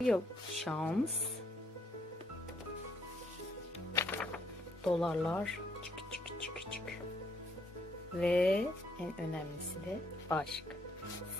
Yok şans. Dolarlar çık çık çık çık. Ve en önemlisi de aşk,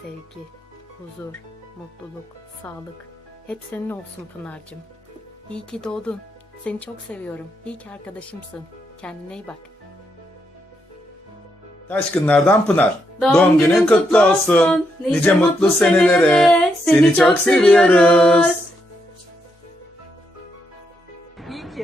sevgi, huzur, mutluluk, sağlık. Hep senin olsun Pınar'cığım. İyi ki doğdun. Seni çok seviyorum. İyi ki arkadaşımsın. Kendine iyi bak. Taşkınlardan Pınar. Doğum günün kutlu olsun. Nice mutlu senelere. Seni çok seviyoruz.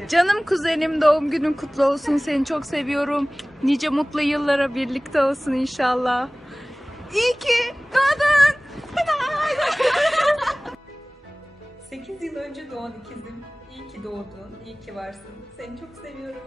Canım kuzenim doğum günün kutlu olsun. Seni çok seviyorum. Nice mutlu yıllara birlikte olsun inşallah. İyi ki doğdun. 8 yıl önce doğan ikizim. İyi ki doğdun, iyi ki varsın. Seni çok seviyorum.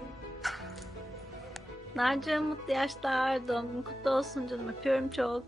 Narcığım mutlu yaşlar. Doğum günün kutlu olsun canım. Öpüyorum çok.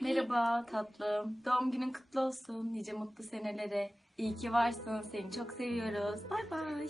Merhaba tatlım. Doğum günün kutlu olsun. Nice mutlu senelere. İyi ki varsın. Seni çok seviyoruz. Bay bay.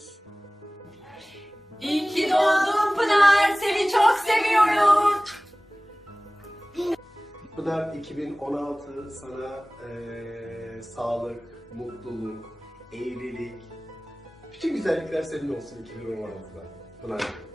İyi ki doğdun Pınar. Seni çok seviyorum. Pınar 2016 sana eee, sağlık, mutluluk, evlilik, bütün güzellikler senin olsun 2016'da. Pınar.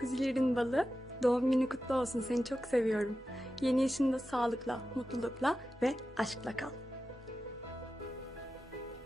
Kuzilerin balı, doğum günü kutlu olsun. Seni çok seviyorum. Yeni yaşında sağlıkla, mutlulukla ve aşkla kal.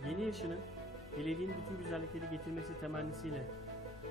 Yeni yaşını dilediğin bütün güzellikleri getirmesi temennisiyle.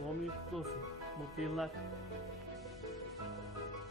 Doğum günü kutlu olsun. Mutlu yıllar.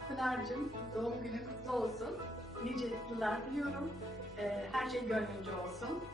Pınar'cığım doğum günü kutlu olsun. Nice yıllar diliyorum. Ee, her şey gönlünce olsun.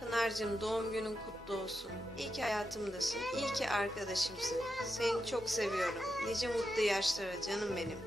Pınar'cığım doğum günün kutlu olsun. İyi ki hayatımdasın. İyi ki arkadaşımsın. Seni çok seviyorum. Nice mutlu yaşlara canım benim.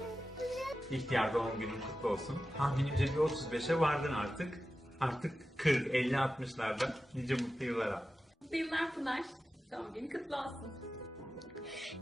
İhtiyar doğum günün kutlu olsun. Tahminimce bir 35'e vardın artık. Artık 40, 50, 60'larda nice mutlu yıllara. Mutlu yıllar Pınar. Doğum günü kutlu olsun.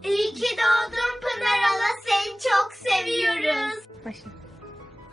İyi ki doğdun Pınar Ala. Seni çok seviyoruz.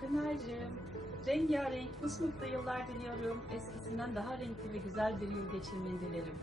Pınar'cığım rengarenk, mutlu yıllar diliyorum. Eskisinden daha renkli ve güzel bir yıl geçirmeni dilerim.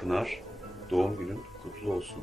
Pınar, doğum günün kutlu olsun.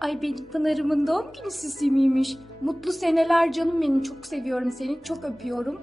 Ay benim Pınar'ımın doğum günü süsüymüş. Mutlu seneler canım benim. Çok seviyorum seni. Çok öpüyorum.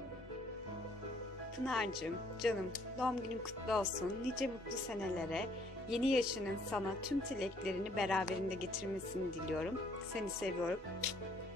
Pınar'cığım canım doğum günün kutlu olsun. Nice mutlu senelere. Yeni yaşının sana tüm dileklerini beraberinde getirmesini diliyorum. Seni seviyorum.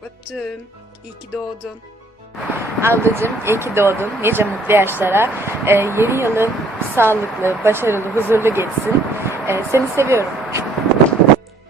Öptüm. İyi ki doğdun. Ablacığım iyi ki doğdun. Nice mutlu yaşlara. Ee, yeni yılın sağlıklı, başarılı, huzurlu geçsin. Ee, seni seviyorum.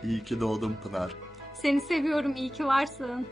İyi ki doğdun Pınar. Seni seviyorum. İyi ki varsın.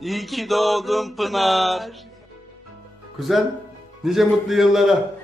İyi ki doğdun Pınar. Kuzen, nice mutlu yıllara.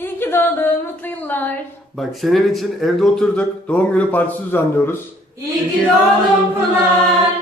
İyi ki doğdun. Mutlu yıllar. Bak senin için evde oturduk, doğum günü partisi düzenliyoruz. İyi ki doğdun Pınar.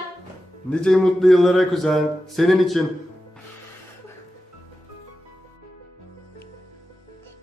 Nice mutlu yıllara kuzen, senin için.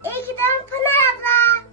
İyi ki doğdun Pınar abla.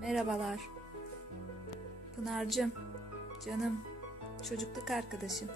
Merhabalar. Pınar'cığım, canım, çocukluk arkadaşım.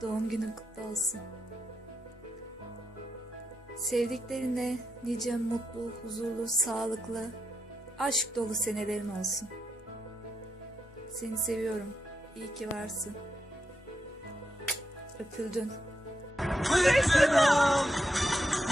Doğum günün kutlu olsun. Sevdiklerinle nice mutlu, huzurlu, sağlıklı, aşk dolu senelerin olsun. Seni seviyorum. İyi ki varsın. Öpüldün.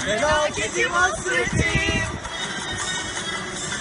Felaketim hasretim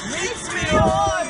Bitmiyor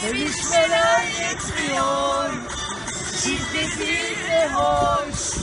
Sevişmeler yetmiyor Şiddeti de hoş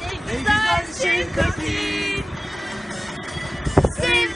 Ne güzel şefkatin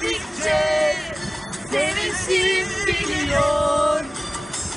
Sevdikçe Sevesim biliyor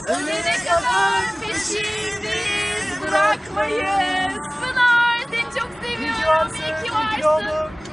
Ölene kadar peşindeyiz Bırakmayız Pınar seni çok seviyorum. İyi ki varsın.